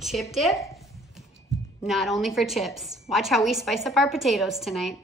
chip dip, not only for chips. Watch how we spice up our potatoes tonight.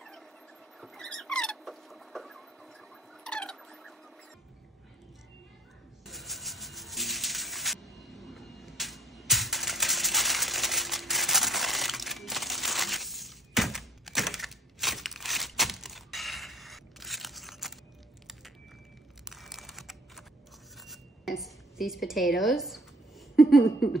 These potatoes, they're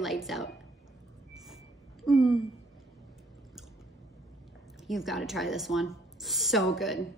lights out. Mm. You've got to try this one. So good.